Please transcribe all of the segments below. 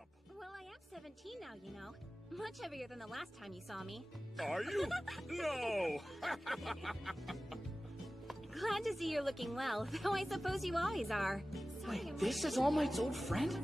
up. Well, I am 17 now, you know. Much heavier than the last time you saw me. Are you? no! Glad to see you're looking well, though I suppose you always are. Wait, this is. All Might's old friend?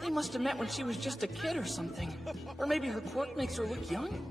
They must have met when she was just a kid or something. Or maybe her quirk makes her look young.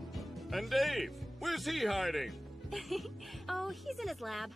and Dave, where's he hiding? oh, he's in his lab.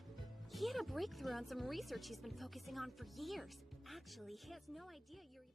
He had a breakthrough on some research he's been focusing on for years. Actually, he has no idea you're